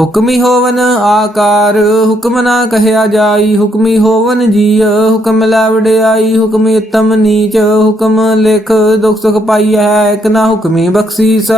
ਹੁਕਮੀ ਹੋਵਨ ਆਕਾਰ, ਹੁਕਮ ਨਾ ਕਹਿਆ ਜਾਈ, ਹੁਕਮੀ ਹੋਵਨ ਜੀ ਹੁਕਮ ਲੈ ਵਡਿਆਈ, ਹੁਕਮੀ ਉਤਮ ਨੀਚ, ਹੁਕਮ ਲਿਖ ਦੁਖ ਸੁਖ ਪਾਈ ਹੈ, ਇਕ ਨਾ ਹੁਕਮੀ ਬਖਸ਼ੀਸ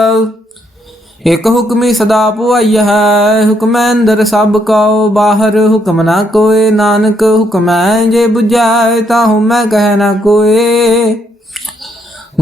ਇਕ ਹੁਕਮੀ ਸਦਾ ਪੁਆਈ ਹੈ, ਹੁਕਮੈ ਅੰਦਰ ਸਭ ਕਉ, ਬਾਹਰ ਹੁਕਮ ਨਾ ਕੋਏ, ਨਾਨਕ ਹੁਕਮੈ ਜੇ 부ਝਾਏ ਤਾਂ ਹੁਮੈ ਕਹਿ ਨਾ ਕੋਏ।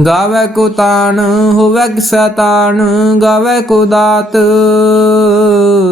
ਗਾਵੇ ਕੋ ਤਾਣ, ਹੋਵੇ ਕਿਸਾ ਤਾਣ, ਗਾਵੇ ਕੋ ਦਾਤ।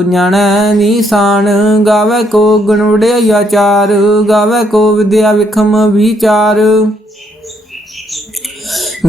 ਜਾਣੈ ਨੀਸਾਨ, ਗਾਵੇ ਕੋ ਗੁਣ ਵਡਿਆਈ ਆਚਾਰ ਗਾਵੇ ਕੋ ਵਿਦਿਆ ਵਿਖਮ ਵਿਚਾਰ।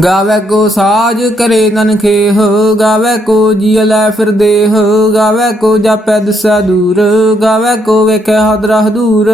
ਗਾਵੇ ਕੋ ਸਾਜ ਕਰੇ ਨਨ ਖੇਹ, ਗਾਵੇ ਕੋ ਜੀ ਲੈ ਫਿਰ ਦੇਹ, ਗਾਵੇ ਕੋ ਜਾਪੈ ਦਿਸਾ ਦੂਰ, ਗਾਵੇ ਕੋ ਵੇਖੈ ਹਦਰਾ ਹਦੂਰ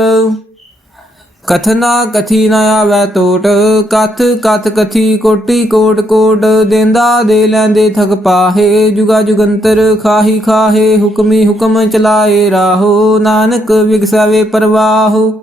ਕਥਨਾ ਕਥੀ ਨ ਆਵੈ ਟੋਟ ਕਥ ਕਥ ਕਥੀ ਕੋਟੀ ਕੋਟ ਕੋਟ, ਦੇਂਦਾ ਦੇ ਲੈਂਦੇ ਥਕ ਪਾਹੇ, ਜੁਗਾ ਜੁਗੰਤਰ ਖਾਹੀ ਖਾਹੇ, ਹੁਕਮੀ ਹੁਕਮ ਚਲਾਏ ਰਾਹੋ, ਨਾਨਕ ਵਿਗਸਾਵੇ ਪਰਵਾਹੋ।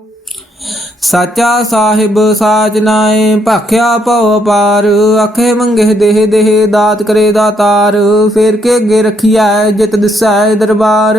ਸਾਚਾ ਸਾਹਿਬ ਸਾਚ ਨਾਏ, ਭਾਖਿਆ ਭਉ ਪਾਰ ਆਖੇ ਮੰਗੇ ਦੇਹ ਦੇਹ, ਦਾਤ ਕਰੇ ਦਾਤਾਰ, ਫੇਰ ਕੇ ਅੱਗੇ ਰਖੀਐ, ਜਿਤ ਦਿਸੈ ਦਰਬਾਰ।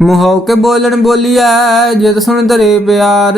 ਮੁਹੋ ਕੇ ਬੋਲਣ ਬੋਲੀਐ ਜਿਤ ਸੁਣ ਧਰੇ ਪਿਆਰ।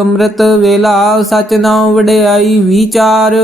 ਅੰਮ੍ਰਿਤ ਵੇਲਾ ਸਚ ਨਾਉ ਵਡਿਆਈ ਵਿਚਾਰ।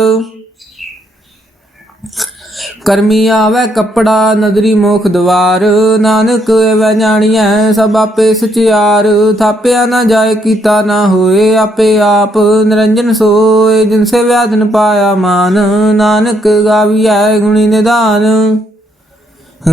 ਕਰਮੀ ਆਵੇ ਕੱਪੜਾ ਨਦਰੀ ਮੋਖ ਦਵਾਰ। ਨਾਨਕ ਐਵੇਂ ਜਾਣੀਐ ਸਭ ਆਪੇ ਸਚਿਆਰ। ਥਾਪਿਆ ਨਾ ਜਾਏ ਕੀਤਾ ਨਾ ਹੋਏ ਆਪੇ ਆਪ। ਨਿਰੰਜਨ ਸੋਏ ਜਿਨ ਸੇ ਵਿਆਦਨ ਪਾਇਆ ਮਾਨ। ਨਾਨਕ ਗਾਵੀਐ ਗੁਣੀ ਨਿਦਾਨ।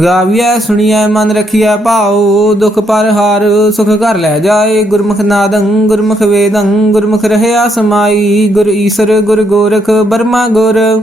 ਗਾਵੀਐ, ਸੁਣੀਐ, ਮਨ ਰਖੀਐ, ਭਾਉ, ਦੁਖ ਪਰ ਹਾਰ, ਸੁਖ ਘਰ ਲੈ ਜਾਏ, ਗੁਰਮੁਖ ਨਾਦੰ, ਗੁਰਮੁਖ ਵੇਦੰ, ਗੁਰਮੁਖ ਰਹਿਆ ਸਮਾਈ, ਗੁਰ ਈਸਰ, ਗੁਰ ਗੋਰਖ, ਬਰਮਾ ਗੁਰ।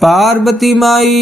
ਪਾਰਬਤੀ ਮਾਈ,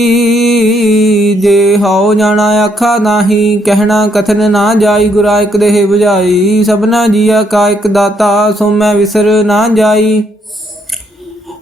ਜੇ ਹਉ ਜਾਣਾ ਆਖਾ ਨਾਹੀ, ਕਹਿਣਾ ਕਥਨ ਨਾ ਜਾਈ, ਗੁਰਾ ਇਕ ਦੇਹ 부ਝਾਈ ਸਭਨਾ ਜੀਆ ਕਾ ਇਕ ਦਾਤਾ ਸੋ ਮੈਂ ਵਿਸਰ ਨਾ ਜਾਈ।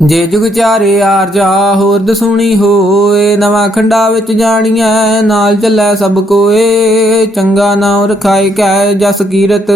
ਜੇ ਜੁਗ ਚਾਰੇ ਆਰਜਾ ਹੋਰ ਦਸੂਣੀ ਹੋਏ, ਨਵਾਂ ਖੰਡਾ ਵਿੱਚ ਜਾਣੀਐ, ਨਾਲ ਚੱਲੈ ਸਭ ਕੋਏ। ਚੰਗਾ ਨਾਮ ਰਖਾਇ ਕੈ ਜਸ ਕੀਰਤ,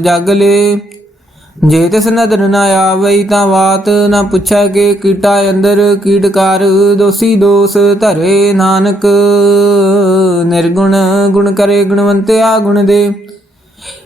ਜਗ ਲੇ। ਜੇ ਤਿਸ ਨਦਰ ਨਾ ਆਵਈ ਤਾਂ ਬਾਤ ਨਾ ਪੁੱਛੈ ਕਿ ਕੀਟਾ ਅੰਦਰ ਕੀਟਕਾਰ ਦੋਸੀ ਦੋਸ ਧਰੇ ਨਾਨਕ। ਨਿਰਗੁਣ ਗੁਣ ਕਰੇ ਗੁਣਵੰਤਿਆ ਗੁਣ ਦੇ।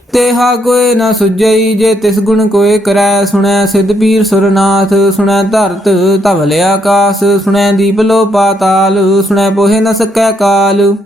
ਤੇਹਾ ਕੋਏ ਨਾ ਸੁਝਈ ਜੇ ਤਿਸ ਗੁਣ ਕੋਏ ਕਰੈ, ਸੁਣੈ ਸਿਧ ਪੀਰ ਸੁਰਨਾਥ, ਸੁਣੈ ਧਰਤ ਧਵਲ ਆਕਾਸ ਸੁਣੈ ਦੀਪ ਲੋ ਪਾਤਾਲ, ਸੁਣੈ ਪੋਹੇ ਨ ਸਕੈ ਕਾਲ।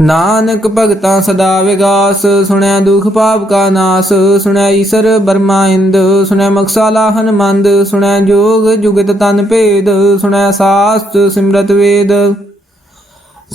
ਨਾਨਕ ਭਗਤਾਂ ਸਦਾ ਵਿਗਾਸ ਸੁਣਿਆ ਦੁਖ ਪਾਪ ਕਾ ਨਾਸ ਸੁਣਿਆ ਈਸਰ ਬਰਮਾ ਇੰਦ ਸੁਣਿਆ ਮਕਸਾਲਾ ਹਨਮੰਦ ਸੁਣਿਆ ਜੋਗ ਜੁਗਤ ਤਨ ਭੇਦ ਸੁਣਿਆ ਸਾਸਤ ਸਿਮਰਤ ਵੇਦ।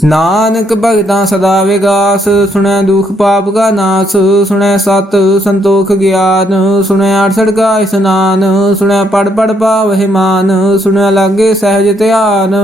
ਨਾਨਕ ਭਗਤਾਂ ਸਦਾ ਵਿਗਾਸ, ਸੁਣੈ ਦੁਖ ਪਾਪ ਕਾ ਨਾਸ, ਸੁਣੈ ਸਤ ਸੰਤੋਖ ਗਿਆਨ ਸੁਣਿਆ ਅੜਸੜ ਕਾ ਇਸਨਾਨ, ਸੁਣੈ ਪੜ ਪੜ ਪਾਵਹਿ ਮਾਨ ਸੁਣੈ ਲਾਗੇ ਸਹਿਜ ਧਿਆਨ।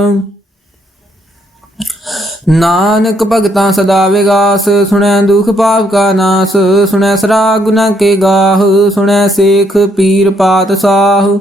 ਨਾਨਕ ਭਗਤਾਂ ਸਦਾ ਵਿਗਾਸ, ਸੁਣੈ ਦੁਖ ਪਾਪ ਕਾ ਨਾਸ, ਸੁਣੈ ਸਰਾ ਗੁਨਾ ਕੇ ਗਾਹ, ਸੁਣੈ ਸੇਖ ਪੀਰ ਪਾਤਸ਼ਾਹ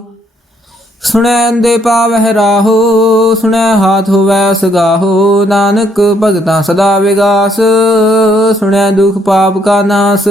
ਸੁਣੈ ਅੰਦੇ ਪਾਵਹਿ ਰਾਹੋ, ਸੁਣੈ ਹਾਥ ਹੋਵੈ ਸਗਾਹੋ, ਨਾਨਕ ਭਗਤਾਂ ਸਦਾ ਵਿਗਾਸ, ਸੁਣੈ ਦੁਖ ਪਾਪ ਕਾ ਨਾਸ।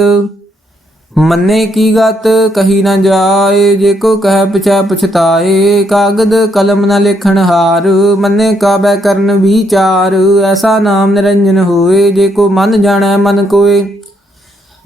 ਮੰਨੇ ਕੀ ਗਤ, ਕਹੀ ਨਾ ਜਾਏ, ਜੇ ਕੋ ਕਹਿ ਪਛੈ ਪਛਤਾਏ, ਕਾਗਦ ਕਲਮ ਨਾ ਲਿਖਣ ਹਾਰ, ਮੰਨੇ ਕਾਬੈ ਕਰਨ ਵਿਚਾਰ, ਐਸਾ ਨਾਮ ਨਿਰੰਜਨ ਹੋਏ, ਜੇ ਕੋ ਮਨ ਜਾਣੈ ਮਨ ਕੋਏ।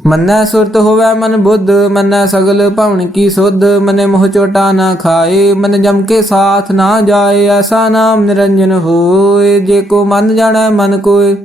ਮੰਨੈ ਸੁਰਤ ਹੋਵੈ ਮਨ ਬੁੱਧ, ਮੰਨੈ ਸਗਲ ਭਵਨ ਕੀ ਸੁਧ, ਮਨੇ ਮੋਹ ਚੋਟਾ ਨਾ ਖਾਏ, ਮਨ ਜਮ ਕੇ ਸਾਥ ਨਾ ਜਾਏ, ਐਸਾ ਨਾਮ ਨਿਰੰਜਨ ਹੋਏ, ਜੇ ਕੋ ਮਨ ਜਾਣੈ ਮਨ ਕੋਏ।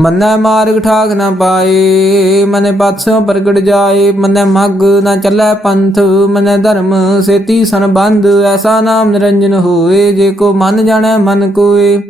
ਮੰਨੈ ਮਾਰਗ ਠਾਕ ਨਾ ਪਾਏ, ਮਨੇ ਪਾਤਸੋਂ ਪ੍ਰਗਟ ਜਾਏ, ਮਨੈ ਮਗ ਨਾ ਚੱਲੈ ਪੰਥ, ਮਨੈ ਧਰਮ ਸੇਤੀ ਸੰਬੰਧ, ਐਸਾ ਨਾਮ ਨਿਰੰਜਨ ਹੋਏ, ਜੇ ਕੋ ਮਨ ਜਾਣੈ ਮਨ ਕੋਏ।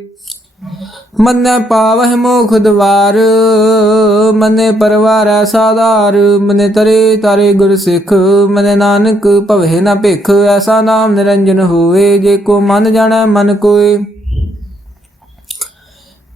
ਮੰਨੈ ਪਾਵਹਿ ਮੋਖ ਦਵਾਰ ਮੰਨੇ ਪਰਵਾਰੈ ਸਾਧਾਰ, ਮਨੇ ਤਰੇ ਤਾਰੇ ਗੁਰ ਸਿੱਖ ਮਨੇ ਨਾਨਕ ਭਵਹਿ ਨਾ ਭਿਖ, ਐਸਾ ਨਾਮ ਨਿਰੰਜਨ ਹੋਵੇ, ਜੇ ਕੋ ਮਨ ਜਾਣੈ ਮਨ ਕੋਏ।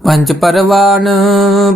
ਪੰਚ ਪਰਵਾਨ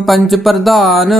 ਪੰਚ ਪ੍ਰਧਾਨ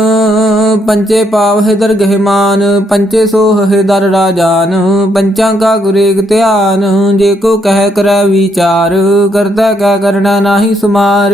ਪੰਚੇ ਪਾਵ ਪਾਵਹਿ ਦਰਗਹਿ ਮਾਨ ਪੰਚੇ ਸੋਹਹਿ ਦਰ ਰਾਜਾਨ, ਪੰਚਾਂ ਕਾ ਗੁਰੇਗ ਧਿਆਨ, ਜੇ ਕੋ ਕਹਿ ਕਰੈ ਵਿਚਾਰ, ਕਰਤਾ ਕਾ ਕਰਨਾ ਨਾਹੀ ਸੁਮਾਰ।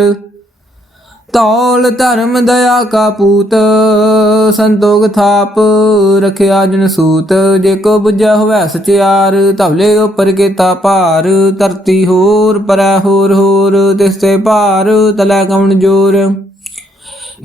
ਤੌਲ ਧਰਮ ਦਇਆ ਕਾ ਪੂਤ, ਸੰਤੋਖ ਥਾਪ ਰਖਿਆ ਜਨ ਸੂਤ। ਜੇ ਕੋ ਬੁਝਿਆ ਹੋਵੈ ਸਚਿਆਰ ਧਵਲੇ ਉਪਰ ਕੀਤਾ ਭਾਰ। ਧਰਤੀ ਹੋਰ ਪਰੈ ਹੋਰ ਹੋਰ, ਤਿਸ ਤੇ ਭਾਰ ਤਲੈ ਕਉਣ ਜੋਰ।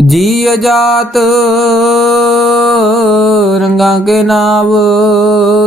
ਜੀ ਅਜਾਤ ਰੰਗਾਂ ਕੇ ਨਾਮ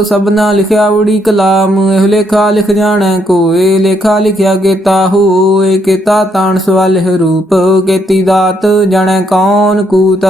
ਸਭਨਾ ਲਿਖਿਆ ਉੜੀ ਕਲਾਮ, ਇਹ ਲੇਖਾ ਲਿਖ ਜਾਣਾ ਕੋਏ, ਲੇਖਾ ਲਿਖਿਆ ਕੀਤਾ ਹੋਏ, ਕੀਤਾ ਤਾਣ ਸਵਾਲ ਰੂਪ, ਕੀਤੀ ਦਾਤ ਜਾਣੈ ਕੌਣ ਕੂਤ।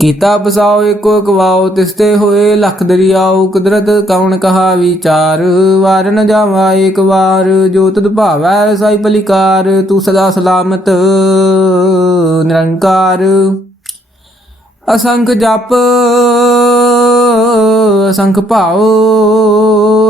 ਕੀਤਾ ਬਸਾਓ ਏਕੋ ਕਵਾਓ ਤਿਸਤੇ ਹੋਏ ਲਖ ਦਰਿਆਓ, ਕੁਦਰਤ ਕੌਣ ਕਹਾ ਵਿਚਾਰ, ਵਾਰ ਨ ਜਾਵਾ ਏਕ ਵਾਰ, ਜੋ ਤਦ ਭਾਵੈ ਸਾਈ ਬਲਿਕਾਰ ਤੂੰ ਸਦਾ ਸਲਾਮਤ, ਨਿਰੰਕਾਰ। ਅਸੰਖ ਜਪ, ਅਸੰਖ ਭਾਉ,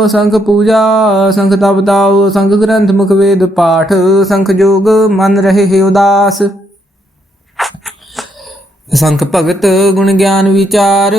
ਅਸੰਖ ਪੂਜਾ, ਅਸੰਖ ਤਪ ਤਾਉ, ਅਸੰਖ ਗ੍ਰੰਥ ਮੁਖ ਵੇਦ ਪਾਠ, ਅਸੰਖ ਜੋਗ ਮਨ ਰਹੇ ਹੈ ਉਦਾਸ। ਅਸੰਖ ਭਗਤ ਗੁਣ ਗਿਆਨ ਵਿਚਾਰ,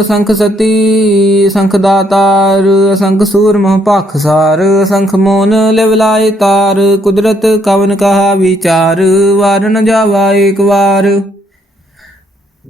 ਅਸੰਖ ਸਤੀ, ਅਸੰਖ ਦਾਤਾਰ, ਅਸੰਖ ਸੂਰ ਮਹ ਪਖਸਾਰ ਅਸੰਖ ਮੋਨ ਲਿਵਲਾਏ ਤਾਰ, ਕੁਦਰਤ ਕਵਨ ਕਹਾ ਵਿਚਾਰ ਵਾਰਨ ਨ ਜਾਵਾ ਏਕ ਵਾਰ।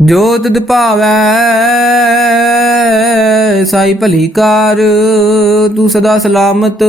ਜੋ ਤਦ ਭਾਵੈ, ਸਾਈ ਭਲੀ ਕਾਰ, ਤੂੰ ਸਦਾ ਸਲਾਮਤ,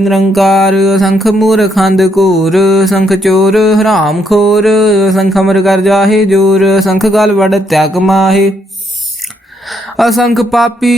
ਨਿਰੰਕਾਰ, ਅਸੰਖ ਮੂਰਖ ਖੰਦ ਘੋਰ ਸੰਖ ਚੋਰ, ਹਰਾਮ ਖੋਰ ਸੰਖ ਅਮਰ ਕਰ ਜਾਹੇ ਜੋਰ ਸੰਖ ਗਲ ਵੜ ਤਿਆਗ ਮਾਹੇ। ਅਸੰਖ ਪਾਪੀ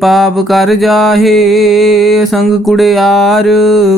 ਪਾਪ ਕਰ ਜਾਹੇ ਅਸੰਖ ਕੁੜਿਆਰ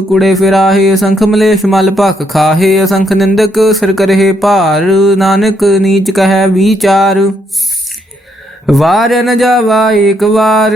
ਕੁੜੇ ਫਿਰਾਹੇ ਅਸੰਖ ਮਲੇਸ਼ ਮਲ ਭਖ ਖਾਹੇ, ਅਸੰਖ ਨਿੰਦਕ ਸਿਰ ਕਰਹਿ ਭਾਰ, ਨਾਨਕ ਨੀਚ ਕਹੈ ਵਿਚਾਰ। ਵਾਰ ਨ ਜਾਵਾ ਏਕ ਵਾਰ,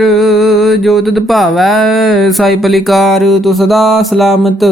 ਜੋ ਤਦ ਭਾਵੈ ਸਾਈ ਪਲਿਕਾਰ ਤੂੰ ਸਦਾ ਸਲਾਮਤ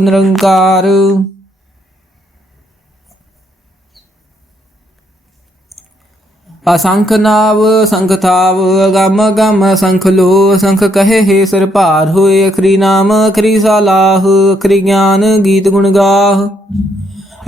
ਨਿਰੰਕਾਰ। ਅਸੰਖ ਨਾਵ, ਸੰਖ ਥਾਵ ਅਗਮ ਅਗਮ ਅਸੰਖ ਲੋ ਅਸੰਖ ਕਹੇ ਹੈ ਸਿਰ ਭਾਰ ਹੋਏ ਅਖਰੀ ਨਾਮ, ਅਖਰੀ ਸਾਲਾਹ, ਅਖਰੀ ਗਿਆਨ, ਗੀਤ ਗੁਣ ਗਾਹ।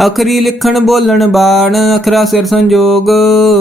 ਅਖਰੀ ਲਿਖਣ, ਬੋਲਣ, ਬਾਣ, ਅਖਰਾ ਸਿਰ ਸੰਜੋਗ,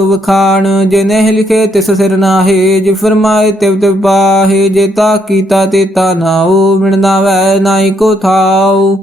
ਵਖਾਣ, ਜੇ ਨਹਿ ਲਿਖੇ ਤਿਸ ਸਿਰ ਨਾਹੇ, ਜੇ ਫਰਮਾਏ ਤਿਵ ਤਿਵ ਪਾਹੇ, ਜੇ ਤਾ ਕੀਤਾ ਤੇ ਤਾ ਨਾਉ ਮਿਣਨਾ ਵੈ ਨਾਈ ਕੋ ਥਾਉ।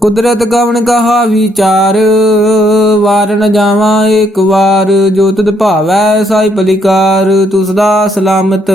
ਕੁਦਰਤ ਕਵਣ ਕਹਾ ਵਿਚਾਰ ਵਾਰ ਨ ਜਾਵਾਂ ਏਕ ਵਾਰ, ਜੋ ਤਦ ਭਾਵੈ ਸਾਈ ਪਲਿਕਾਰ ਤੂੰ ਸਦਾ ਸਲਾਮਤ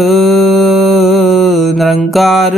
ਨਿਰੰਕਾਰ।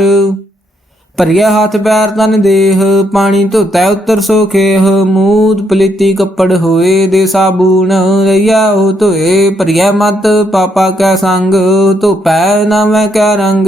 ਭਰੀਆ ਹੱਥ ਪੈਰ ਤਨ ਦੇਹ, ਪਾਣੀ ਧੋਤੈ ਉਤਰ ਸੋਖੇਹ ਮੂਦ ਪਲੀਤੀ ਕੱਪੜ ਹੋਏ ਦੇ ਸਾਬੂਨ ਰਈਆ ਉਹ ਧੋਏ ਭਰਿਆ ਮਤ ਪਾਪਾ ਕੈ ਸੰਗ, ਧੋਪੈ ਨਾ ਮੈਂ ਕੈ ਰੰਗ।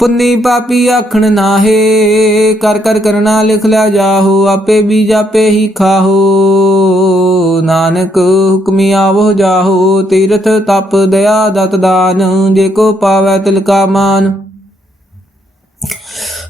ਪੁੰਨੀ ਪਾਪੀ ਆਖਣ ਨਾਹੇ, ਕਰ ਕਰ ਕਰਨਾ ਲਿਖ ਲਿਆ ਜਾਹੋ, ਆਪੇ ਵੀ ਜਾਪੇ ਹੀ ਖਾਹੋ। ਨਾਨਕ ਹੁਕਮੀ ਆਵੋ ਜਾਹੋ, ਤੀਰਥ ਤਪ ਦਇਆ ਦਤ ਦਾਨ, ਜੇ ਕੋ ਪਾਵੈ ਤਿਲ ਕਾ ਮਾਨ।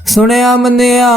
ਸੁਣਿਆ ਮੰਨਿਆ,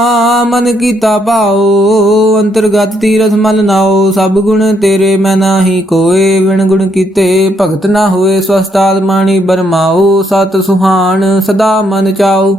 ਮਨ ਕੀਤਾ ਭਾਉ, ਅੰਤਰਗਤ ਤੀਰਥ ਮਲ ਨਾਓ ਸਭ ਗੁਣ ਤੇਰੇ ਮੈਂ ਨਾਹੀ ਕੋਏ ਵਿਣ ਗੁਣ ਕੀਤੇ ਭਗਤ ਨਾ ਹੋਏ ਸਵਸਤਾਦ ਮਾਣੀ ਬਰਮਾਉ, ਸਤ ਸੁਹਾਣ ਸਦਾ ਮਨ ਚਾਓ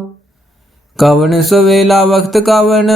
ਕਵਣ ਸਵੇਲਾ ਵਖਤ ਕਵਣ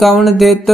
ਕਵਣ ਦਿਤ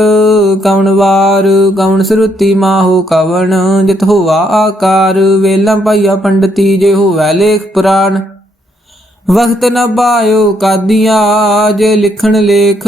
ਕਵਣ ਵਾਰ, ਕਵਣ ਸਰੂਤੀ ਮਾਹੋ ਕਵਣ, ਜਿਤ ਹੋਆ ਆਕਾਰ, ਵੇਲਾ ਪਾਈਆ ਪੰਡਤੀ, ਜੇ ਹੋਵੈ ਲੇਖ ਪੁਰਾਣ। ਵਖਤ ਨ ਬਾਇਓ ਕਾਦੀਆਂ, ਜੇ ਲਿਖਣ ਲੇਖ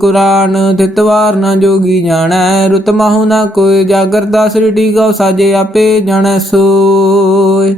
ਕੁਰਾਨ ਤਿਤਵਾਰ ਨ ਜੋਗੀ ਜਾਣੈ, ਰੁਤ ਮਾਹੂ ਨ ਕੋਈ ਜਾਗਰਦਾ ਸ੍ਰਿਟੀ ਗਉ ਸਾਜੇ ਆਪੇ ਜਾਣੈ ਸੋਏ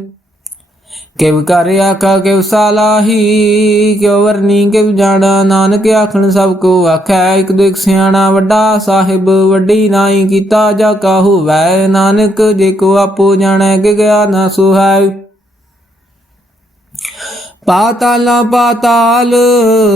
ਕਿਵ ਕਰ ਆਖਾ, ਕਿਵ ਸਾਲਾਹੀ ਕਿਵ ਵਰਨੀ, ਕਿਵ ਜਾਣਾ, ਨਾਨਕ ਆਖਣ ਸਭ ਕੋ ਆਖੈ, ਇਕ ਦੁਇਕ ਸਿਆਣਾ ਵੱਡਾ ਸਾਹਿਬ, ਵੱਡੀ ਨਾਈ ਕੀਤਾ ਜਾ ਕਾ ਵੈ, ਨਾਨਕ ਜੇ ਕੋ ਆਪੋ ਜਾਣੈ ਕਿ ਗਿਆ ਨਾ ਸੁਹੈ। ਪਾਤਾਲਾਂ ਪਾਤਾਲ,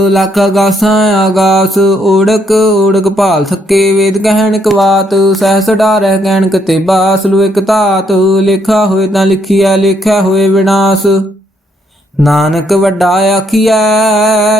ਲੱਖ ਗਾਸਾਂ ਆਗਾਸ ਓੜਕ ਓੜਕ ਭਾਲ ਥੱਕੇ ਵੇਦ ਕਹਿਣ ਕਵਾਤ ਸਹਿਸ ਡਾਰੈ ਕਹਿਣ ਕਤੇ ਬਾਸ, ਲੋ ਇਕ ਧਾਤ, ਲਿਖਾ ਹੋਏ ਤਾਂ ਲਿਖੀਐ, ਲਿਖਿਆ ਹੋਏ ਵਿਨਾਸ਼। ਨਾਨਕ ਵੱਡਾ ਆਖੀਐ,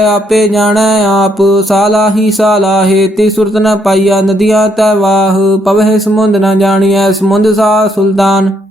ਆਪੇ ਜਾਣੈ ਆਪ, ਸਾਲਾਹੀ ਸਾਲਾਹੇ ਤੇ ਸੁਰਤ ਨ ਪਾਈਆ ਨਦੀਆਂ ਤੈ ਵਾਹ, ਪਵਹਿ ਸਮੁੰਦ ਨ ਜਾਣੀਐ, ਸਮੁੰਦ ਸਾ ਸੁਲਤਾਨ।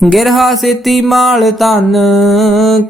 ਗਿਰਹਾ ਸੇਤੀ ਮਾਲ ਧਨ,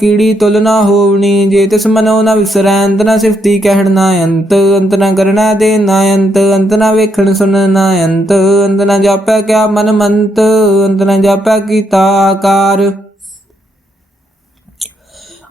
ਕੀੜੀ ਤੁਲ ਨਾ ਹੋਵਣੀ, ਜੇ ਤਿਸ ਮਨੋ ਨਾ ਵਿਸਰੈ, ਅੰਤ ਨਾ ਸਿਫਤੀ ਕਹਿਣ ਨਾ ਅੰਤ ਅੰਤ ਨਾ ਕਰਨਾ ਦੇ ਨਾ ਅੰਤ ਅੰਤ ਨਾ ਵੇਖਣ ਸੁਣ ਨਾ ਅੰਤ ਅੰਤ ਨਾ ਜਾਪੈ ਕਿਆ ਮਨ ਮੰਤ, ਅੰਤ ਨਾ ਜਾਪੈ ਕੀਤਾ ਆਕਾਰ।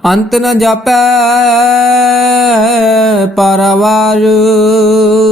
ਅੰਤ ਨ ਜਾਪੈ ਪਾਰਾਵਾਰ,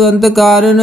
ਅੰਤ ਕਾਰਨ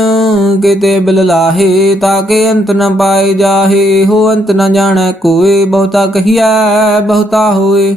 ਕਿਤੇ ਬਿਲ ਲਾਹੇ ਤਾਕੇ ਅੰਤ ਨ ਪਾਏ ਜਾਹੇ, ਹੋ ਅੰਤ ਨ ਜਾਣੈ ਕੋਏ, ਬਹੁਤਾ ਕਹੀਐ, ਬਹੁਤਾ ਹੋਏ।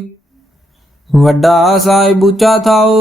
ਵੱਡਾ ਸਾਹਿਬ ਉੱਚਾ ਥਾਓ,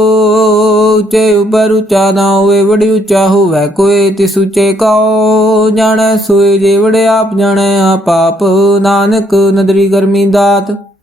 ਉੱਚੇ ਉਪਰ ਉੱਚਾ ਨਾ ਹੋਏ ਵੜੀ ਉੱਚਾ ਹੋਵੇ ਕੋਈ ਤਿਸ ਉੱਚੇ ਕਉ ਜਾਣੈ ਸੋਏ ਜੇ ਵੜੇ ਆਪ, ਜਾਣੈ ਆਪ ਆਪ, ਨਾਨਕ ਨਦਰੀ ਗਰਮੀ ਦਾਤ।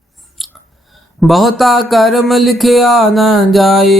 ਬਹੁਤਾ ਕਰਮ ਲਿਖਿਆ ਨਾ ਜਾਏ।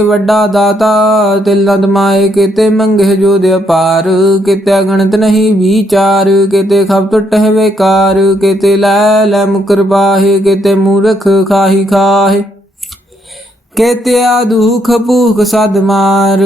ਵੱਡਾ ਦਾਤਾ ਤਿਲ ਨਦ ਕਿਤੇ ਮੰਗੇ ਜੋ ਦੇ ਅਪਾਰ। ਕਿਤੇ ਗਣਤ ਨਹੀਂ ਵਿਚਾਰ, ਕਿਤੇ ਖਬ ਟੁੱਟੇ ਵੇਕਾਰ ਕਿਤੇ ਲੈ ਲੈ ਮੁਕਰ ਬਾਹੇ, ਕਿਤੇ ਮੂਰਖ ਖਾਹੀ ਖਾਹੇ। ਕੇਤੇ ਆ ਦੁਖ ਭੂਖ ਸਦ ਮਾਰ।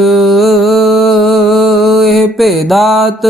ਇਹ ਭੇਦਾਤ,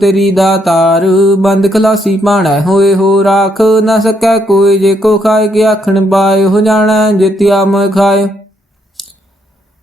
ਤੇਰੀ ਦਾਤਾਰ ਬੰਦ ਖਲਾਸੀ ਪਾਣਾ ਹੋਏ ਹੋ ਰਾਖ ਨਾ ਸਕੈ ਕੋਈ, ਜੇ ਕੋ ਖਾਏ ਕੇ ਆਖਣ ਬਾਏ ਹੋ ਜਾਣਾ ਜਿਤਿਆ ਮ ਖਾਏ।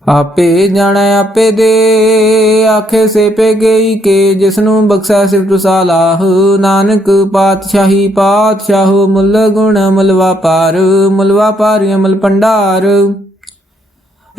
ਆਪੇ ਜਾਣੈ, ਆਪੇ ਦੇ, ਆਖੇ ਸੇ ਪੇ ਗਈ ਕੇ, ਜਿਸਨੂੰ ਬਖਸ਼ੈ ਸਿਫਤ ਸਾਲਾਹ। ਨਾਨਕ ਪਾਤਸ਼ਾਹੀ, ਪਾਤਸ਼ਾਹ ਮੁੱਲ ਗੁਣ ਮੁੱਲ ਵਾਪਾਰ ਮੁੱਲ ਵਾਪਾਰੀ ਅਮਲ ਭੰਡਾਰ।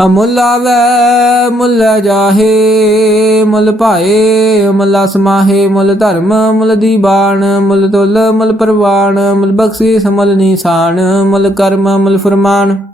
ਅਮੁੱਲ ਆਵੈ, ਮੁੱਲ ਜਾਹੇ, ਮੁੱਲ ਭਾਏ, ਮੁੱਲ ਸਮਾਹੇ ਮੁੱਲ ਧਰਮ, ਮੁੱਲ ਦੀਬਾਨ, ਮੁੱਲ ਤੁਲ, ਮੁੱਲ ਪ੍ਰਵਾਨ, ਮੁੱਲ ਬਖਸ਼ੀ ਸਮਲ ਨਿਸ਼ਾਨ, ਮੁੱਲ ਕਰਮ, ਮੁੱਲ ਫਰਮਾਨ।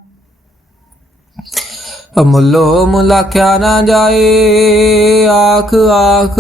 ਅਮੁੱਲੋ ਮੁੱਲ ਆਖਿਆ ਨਾ ਜਾਏ, ਆਖ ਆਖ,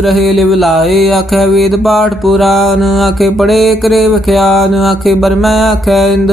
ਰਹੇ ਲਿਵ ਲਾਏ, ਆਖੇ ਵੇਦ ਪਾਠ ਪੁਰਾਨ, ਆਖੇ ਪੜੇ ਕਰੇ ਵਿਖਿਆਨ, ਆਖੇ ਬਰਮੈ ਆਖੇ ਇੰਦ।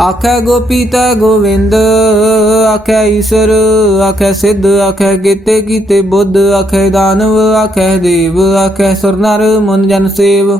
ਆਖੈ ਗੋਪੀ ਤੈ ਗੋਵਿੰਦ ਆਖੈ ਈਸ਼ਰ, ਆਖੈ ਸਿੱਧ, ਆਖੈ ਕੀਤੇ ਕੀਤੇ ਬੁੱਧ, ਆਖੈ ਦਾਨਵ, ਆਖੈ ਦੇਵ, ਆਖੈ ਸੁਰਨਰ, ਮਨ ਜਨ ਸੇਵ।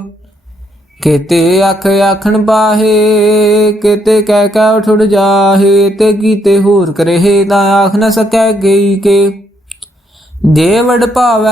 ਕੀਤੇ ਆਖ ਆਖਣ ਬਾਹੇ ਕੀਤੇ ਕਹਿ ਕਹਿ ਉਠੜ ਜਾਹੇ, ਤੇ ਕੀਤੇ ਹੋਰ ਕਰੇ ਤਾਂ ਆਖ ਨ ਸਕੈ ਗਈ ਕੇ। ਦੇਵੜ ਭਾਵੈ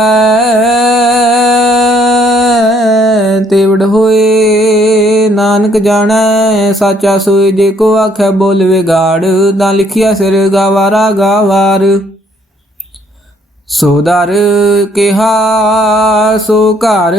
ਤੇਵੜ ਹੋਏ, ਨਾਨਕ ਜਾਣੈ, ਸਾਚਾ ਸੋਏ ਜੇ ਕੋ ਆਖੈ ਬੋਲ ਵਿਗਾੜ ਤਾਂ ਲਿਖਿਆ ਸਿਰ ਗਾਵਾਰਾ ਗਾਵਾਰ। ਸੋ ਦਰ ਕਿਹਾ, ਸੋ ਘਰ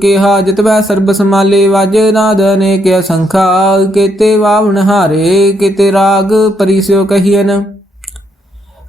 ਕਿਹਾ ਜਿਤਵੈ ਸਰਬ ਸਮਾਲੇ ਵਜ ਨਾਦ ਅਨੇਕ ਸੰਖਾ ਕੀਤੇ ਵਾਵਣ ਹਾਰੇ, ਕਿਤੇ ਰਾਗ ਪਰਿਸਿਓ ਕਹੀਨ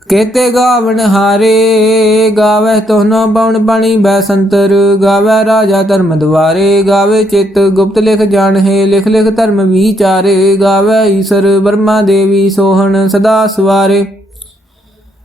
ਕੇਤੇ ਗਾਵਣ ਹਾਰੇ ਗਾਵੇ ਤੋਹਨੋ ਬਉਣ ਬਣੀ ਬੈ ਸੰਤਰ ਗਾਵੇ ਰਾਜਾ ਧਰਮ ਦਵਾਰੇ ਗਾਵੇ ਚਿਤ ਗੁਪਤ ਲਿਖ ਜਾਣਹਿ, ਲਿਖ ਲਿਖ ਧਰਮ ਵਿਚਾਰੇ ਗਾਵੇ ਈਸ਼ਰ ਬਰਮਾ ਦੇਵੀ ਸੋਹਣ ਸਦਾ ਸਵਾਰੇ।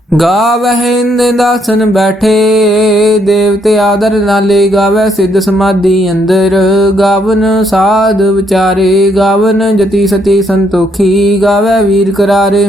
ਗਾਵਹਿ ਇੰਦ ਦਾਸਨ ਬੈਠੇ, ਦੇਵਤੇ ਆਦਰ ਨਾਲੇ ਗਾਵੇ ਸਿੱਧ ਸਮਾਧੀ ਅੰਦਰ, ਗਾਵਨ ਸਾਧ ਵਿਚਾਰੇ, ਗਾਵਨ ਜਤੀ ਸਤੀ ਸੰਤੋਖੀ ਗਾਵੇ ਵੀਰ ਕਰਾਰੇ।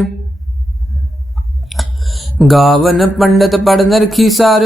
ਗਾਵਨ ਪੰਡਤ ਪੜਨ ਨਰਖੀ ਸਰ,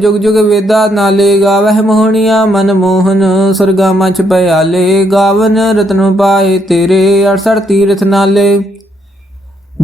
ਜੁਗ ਜੁਗ ਵੇਦਾ ਨਾਲੇ ਗਾਵਹਿ ਮੋਹਣੀਆਂ ਮਨ ਮੋਹਨ, ਸੁਰਗਾ ਮਚ ਪਿਆਲੇ ਗਾਵਨ ਰਤਨ ਪਾਏ ਤੇਰੇ 68 ਤੀਰਥ ਨਾਲੇ।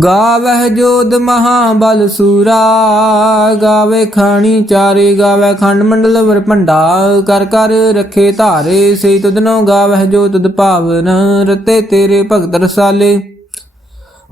ਗਾਵਹਿ ਜੋਦ ਮਹਾਬਲ ਸੂਰਾ, ਗਾਵੇ ਖਾਣੀ ਚਾਰੇ ਗਾਵੇ ਖੰਡ ਮੰਡਲ ਵਰ ਭੰਡਾ ਕਰ ਕਰ ਰਖੇ ਧਾਰੇ ਸੇ ਤੁਧਨੋ ਗਾਵਹਿ ਜੋ ਤੁਧ ਭਾਵਨ, ਰਤੇ ਤੇਰੇ ਭਗਤ ਰਸਾਲੇ।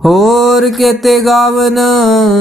ਹੋਰ ਕੇਤੇ ਗਾਵਨ,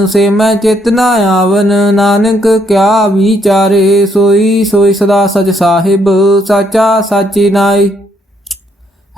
ਸੇ ਮੈਂ ਚਿਤ ਆਵਨ। ਨਾਨਕ ਕਿਆ ਵਿਚਾਰੇ, ਸੋਈ ਸੋਈ ਸਦਾ ਸਚ ਸਾਹਿਬ, ਸਾਚਾ ਸਾਚੀ ਨਾਈ।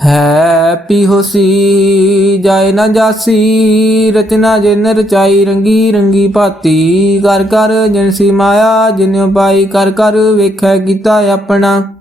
ਹੈ ਪੀ ਹੋਸੀ, ਜਾਏ ਨਾ ਜਾਸੀ, ਰਚਨਾ ਜਿਨ ਰਚਾਈ, ਰੰਗੀ ਰੰਗੀ ਭਾਤੀ। ਕਰ ਕਰ ਜਿਨਸੀ ਮਾਇਆ ਜਿਨਿ ਪਾਈ ਕਰ ਕਰ ਵੇਖੈ ਕੀਤਾ ਆਪਣਾ।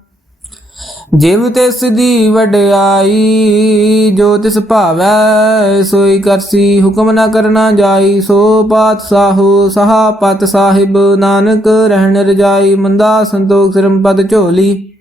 ਜਿਵ ਤਿਸ ਦੀ ਵਡਿਆਈ, ਜੋ ਤਿਸ ਭਾਵੈ, ਸੋਈ ਕਰਸੀ, ਹੁਕਮ ਨਾ ਕਰਨਾ ਜਾਈ, ਸੋ ਪਾਤ ਸਾਹੋ ਸਹਾ ਪਤ ਸਾਹਿਬ ਨਾਨਕ ਰਹਿਣ ਰਜਾਈ, ਮੰਦਾ ਸੰਤੋਖ ਸਿਰਮ ਪਦ ਝੋਲੀ।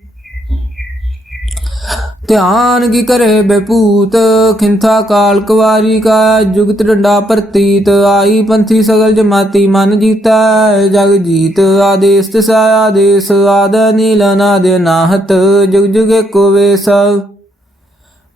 ਧਿਆਨ ਕੀ ਕਰੇ ਬੇਪੂਤ ਖਿੰਥਾ ਕਾਲ ਕੁਵਾਰੀ ਕਾ ਜੁਗਤ ਡੰਡਾ ਪ੍ਰਤੀਤ। ਆਈ ਪੰਥੀ ਸਗਲ ਜਮਾਤੀ ਮਨ ਜੀਤੈ, ਜਗ ਜੀਤ। ਆਦੇਸ ਤਿਸਾ ਆਦੇਸ, ਆਦ ਨੀਲ ਨਾਦ ਨਾਹਤ। ਜੁਗ ਜੁਗ ਏਕੋ ਵੇਸ।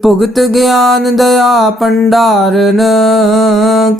ਭੁਗਤ ਗਿਆਨ ਦਇਆ ਪੰਡਾਰਨ।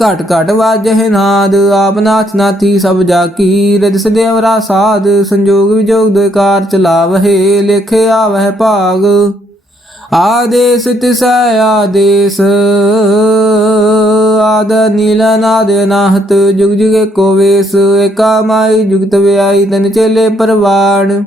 ਘਟ ਘਟ ਵਾਜਹਿ ਨਾਦ। ਆਪ ਨਾਥ ਨਾਥੀ ਸਭ ਜਾ ਕੀ। ਰਿਦ ਸਦੇਵਰਾ ਸਾਧ। ਸੰਜੋਗ ਵਿਜੋਗ ਦੁਇਕਾਰ ਚਲਾਵਹਿ। ਲਿਖੇ ਆਵਹਿ ਭਾਗ। ਆਦੇਸ ਤਿਸੈ ਆਦੇਸ ਆਦ ਨੀਲ ਨਾਦ ਨਾਹਤ ਜੁਗ ਜੁਗ ਏਕੋ ਵੇਸ ਏਕਾ ਮਾਈ ਜੁਗਤ ਵਿਆਈ ਤਨ ਚੇਲੇ ਪਰਵਾਣ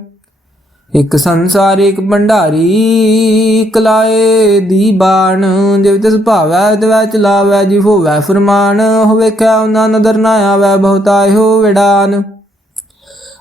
ਇਕ ਸੰਸਾਰ ਇਕ ਭੰਡਾਰੀ ਕਲਾਏ ਦੀ ਬਾਣ ਜਿਵ ਤਿਸ ਭਾਵੈ ਤਵੈ ਚਲਾਵੈ ਜਿ ਹੋਵੈ ਫਰਮਾਨ ਹੋਵੇ ਕੈ ਉਹਨਾਂ ਨਦਰ ਨਾ ਆਵੈ ਬਹੁਤਾ ਹੋ ਵਿੜਾਨ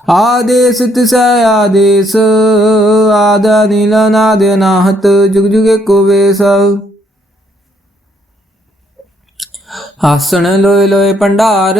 ਆਦੇਸ ਤਿਸੈ ਆਦੇਸ, ਆਦ ਨੀਲ ਨਾਦ ਨਾਹਤ ਜੁਗ ਜੁਗ ਏਕੋ ਵੇਸ। ਆਸਣ ਲੋਏ ਲੋਏ ਭੰਡਾਰ,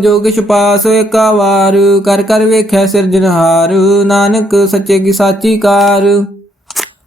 ਜੋ ਕਿਛ ਪਾਸ ਏਕਾ ਵਾਰ ਕਰ ਕਰ ਵੇਖੈ ਸਿਰਜਨਹਾਰ ਨਾਨਕ ਸੱਚੇ ਕੀ ਸਾਚੀ ਕਾਰ।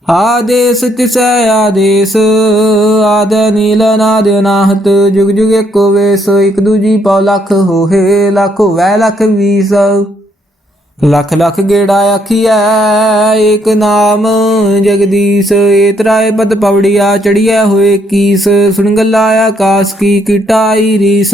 ਆਦੇਸ ਤਿਸੈ ਆਦੇਸ, ਆਦ ਨੀਲ ਨਾਦ ਨਾਹਤ ਜੁਗ ਜੁਗ ਏਕੋ ਵੇਸ, ਇਕ ਦੂਜੀ ਪਉ ਲੱਖ ਹੋਏ ਲੱਖ ਹੋਵੈ ਲੱਖ ਵੀਸ। ਲੱਖ ਲੱਖ ਗੇੜਾ ਆਖੀਐ, ਏਕ ਨਾਮ ਜਗਦੀਸ਼ ਏਤਰਾਏ ਪਦ ਪਵੜੀਆ ਚੜੀਐ ਹੋਏ ਕੀਸ, ਸੁਣ ਗੱਲਾ ਆਕਾਸ ਕੀ ਕਿਟਾਈ ਰੀਸ।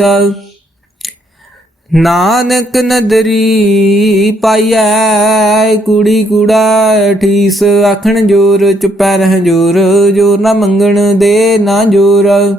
ਨਾਨਕ ਨਦਰੀ ਪਾਈਐ, ਕੁੜੀ ਕੁੜਾ ਠੀਸ ਆਖਣ ਜੋਰ, ਚੁਪੈ ਰਹਿ ਜੋਰ ਜੋਰ ਨਾ ਮੰਗਣ ਦੇ ਨਾ ਜੋਰ।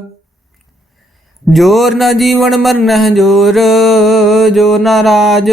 ਜੋਰ ਨਾ ਜੀਵਨ ਮਰਨ ਜੋਰ ਜੋ ਨਾ ਰਾਜ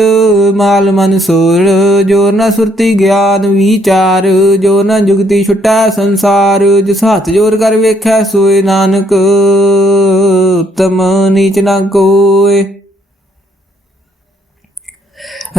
ਮਾਲ ਮਨ ਸੋਰ, ਜੋਰ ਨਾ ਸੁਰਤੀ ਗਿਆਨ ਵਿਚਾਰ ਜੋ ਨਾ ਜੁਗਤੀ ਛੁਟੈ ਸੰਸਾਰ, ਜਿਸ ਹੱਥ ਜੋਰ ਕਰ ਵੇਖੈ ਸੋਏ ਨਾਨਕ, ਉਤਮ ਨੀਚ ਨਾ ਕੋਏ।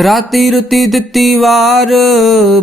ਰਾਤੀ ਰੁਤੀ ਦਿੱਤੀ ਵਾਰ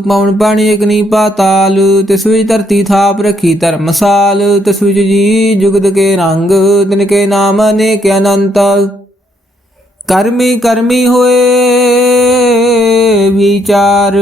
ਪੌਣ ਪਾਣੀ ਅਗਨੀ ਪਾਤਾਲ ਤਿਸ ਵਿੱਚ ਧਰਤੀ ਥਾਪ ਰਖੀ ਧਰਮਸਾਲ ਤਿਸ ਵਿੱਚ ਜੀ ਜੁਗਦ ਕੇ ਰੰਗ, ਤਿਨ ਕੇ ਨਾਮ ਅਨੇਕ ਅਨੰਤ। ਕਰਮੀ ਕਰਮੀ ਹੋਏ ਵਿਚਾਰ,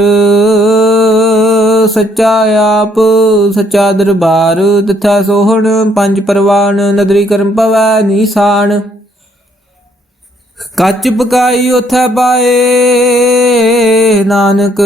ਸੱਚਾ ਆਪ, ਸੱਚਾ ਦਰਬਾਰ, ਤਥਾ ਸੋਹਣ ਪੰਜ ਪਰਵਾਨ, ਨਦਰੀ ਕਰਮ ਪਵੈ ਨੀਸਾਨ। ਕੱਚ ਪਕਾਈ ਉਥੈ ਪਾਏ ਨਾਨਕ।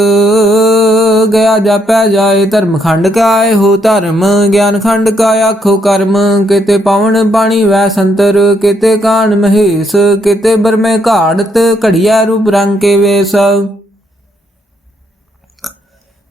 ਗਿਆ ਜਾਪੈ ਜਾਏ ਧਰਮ ਖੰਡ ਕਾਏ ਹੋ ਧਰਮ, ਗਿਆਨ ਖੰਡ ਕਾ ਆਖੋ ਕਰਮ। ਕਿਤੇ ਪਵਨ ਪਾਣੀ ਵੈ ਸੰਤਰ, ਕਿਤੇ ਕਾਣ ਮਹੇਸ਼, ਕਿਤੇ ਬਰਮੇ ਘਾੜਤ, ਘੜੀਆ ਰੂਪ ਰੰਗ ਕੇ ਵੇਸ।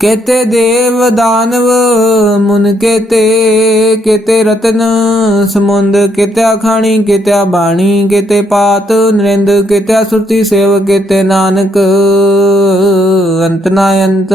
ਕੇਤੇ ਦੇਵ ਦਾਨਵ, ਮੁਨ ਕੇਤੇ ਕੇਤੇ ਰਤਨ, ਸਮੁੰਦ ਕੇਤੇ ਖਾਣੀ ਕੇਤੇ ਬਾਣੀ ਕਿਤੇ ਪਾਤ, ਨਰਿੰਦ ਕੇਤੇ ਸੁਰਤੀ ਸੇਵ ਕੇਤੇ ਨਾਨਕ ਅੰਤ ਨਾ ਅੰਤ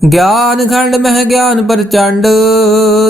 ਗਿਆਨ ਖੰਡ ਮਹਿ ਗਿਆਨ ਪ੍ਰਚੰਡ,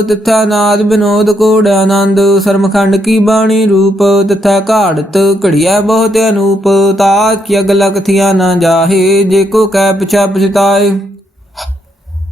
ਤਿਥਾ ਨਾਦ ਬਿਨੋਦ ਕੋੜ ਆਨੰਦ ਸਰਮਖੰਡ ਕੀ ਬਾਣੀ ਰੂਪ, ਤਿਥਾ ਘਾੜਤ ਘੜੀਐ ਬਹੁਤ ਅਨੂਪ, ਤਾ ਕੀ ਅਗਲਾ ਕਥੀਆਂ ਨਾ ਜਾਹੇ, ਜੇ ਕੋ ਕਹਿ ਪਿਛਾ ਪਛਤਾਏ।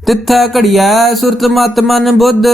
ਤਿਥੈ ਘੜੀਐ ਸੁਰਤ ਮਤ ਮਨ ਬੁੱਧ,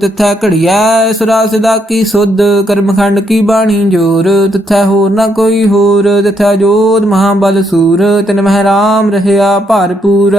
ਤਿਥੈ ਘੜੀਐ ਸੁਰਾ ਸਦਾ ਕੀ ਸੁਧ, ਕਰਮਖੰਡ ਕੀ ਬਾਣੀ ਜੋਰ, ਤਿਥੈ ਹੋਰ ਨਾ ਕੋਈ ਹੋਰ, ਤਿਥੈ ਜੋਧ ਮਹਾਬਲ ਸੂਰ, ਤਿਨ ਮਹਿ ਰਾਮ ਰਹਿਆ ਭਰਪੂਰ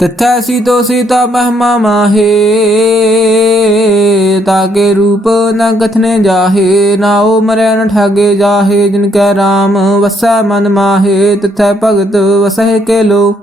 ਤਿਥੈ ਸੀਤੋ ਸੀਤਾ ਮਹਿਮਾ ਮਾਹੇ ਤਾਕੇ ਰੂਪ ਨ ਕਥਨੇ ਜਾਹੇ, ਨਾਉ ਮਰੈ ਨ ਠਾਗੇ ਜਾਹੇ, ਜਿਨ ਕੈ ਰਾਮ ਵਸੈ ਮਨ ਮਾਹੇ, ਤਿਥੈ ਭਗਤ ਵਸਹਿ ਕੇ ਲੋ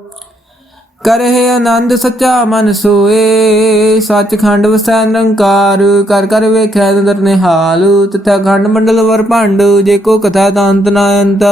ਕਰਹਿ ਆਨੰਦ ਸੱਚਾ ਮਨ ਸੋਏ, ਸੱਚਖੰਡ ਵਸੈ ਨਿਰੰਕਾਰ, ਕਰ ਕਰ ਵੇਖੈ ਨਦਰ ਨਿਹਾਲ, ਤਿਥੈ ਖੰਡ ਮੰਡਲ ਵਰ ਭੰਡ, ਜੇ ਕੋ ਕਥਾ ਦੰਤ ਨਾ ਅੰਤ।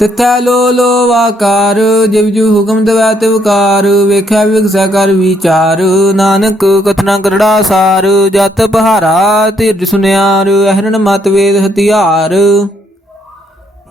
ਤਿਤੈ ਲੋ ਲੋ ਵਾਕਾਰ, ਜਿਵ ਜੂ ਹੁਕਮ ਦਵੈ ਤੇ ਵਕਾਰ ਵੇਖਿਆ ਵਿਗਸੈ ਕਰ ਵਿਚਾਰ, ਨਾਨਕ ਕਥਨਾ ਕਰੜਾ ਸਾਰ, ਜਤ ਬਹਾਰਾ ਧੀਰਜ ਸੁਨਿਆਰ, ਅਹਰਣ ਮਤ ਵੇਦ ਹਥਿਆਰ।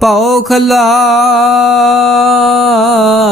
ਭਉ ਖਲਾ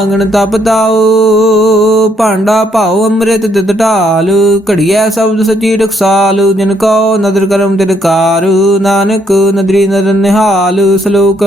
ਅੰਗਣ ਤਪ ਤਾਉ, ਭਾਂਡਾ ਭਾਉ ਅੰਮ੍ਰਿਤ ਤਿਤ ਢਾਲ, ਘੜੀਐ ਸ਼ਬਦ ਸਚੀ ਰਖਸਾਲ, ਜਿਨ ਕੋ ਨਦਰ ਕਰਮ ਤਿਰਕਾਰ ਨਾਨਕ ਨਦਰੀ ਨਦਰ ਨਿਹਾਲ, ਸ਼ਲੋਕ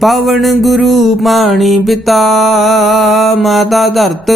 ਪਵਨ ਗੁਰੂ ਪਾਣੀ ਪਿਤਾ, ਮਾਤਾ ਧਰਤ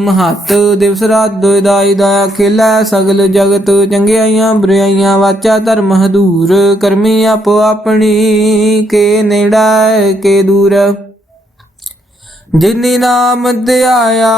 ਮਹਤ, ਦਿਵਸ ਰਾਤ ਦੋਇ ਦਾਈ ਦਇਆ ਖੇਲੇ ਸਗਲ ਜਗਤ, ਚੰਗਿਆਈਆਂ ਬੁਰਾਈਆਂ ਵਾਚਾ ਧਰਮ ਹਦੂਰ, ਕਰਮੀ ਆਪੋ ਆਪਣੀ, ਕੇ ਨੇੜਾ, ਕੇ ਦੂਰ। ਜਿਨੀ ਨਾਮ ਧਿਆਇਆ,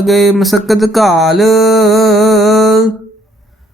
ਗਏ ਮਸਕਤ ਕਾਲ।